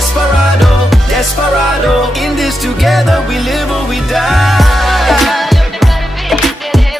Desperado, desperado. In this together we live.